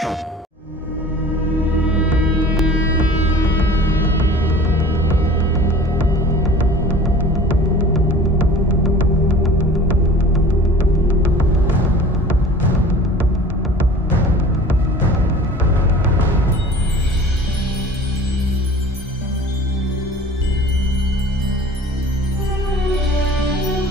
you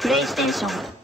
プレイステーション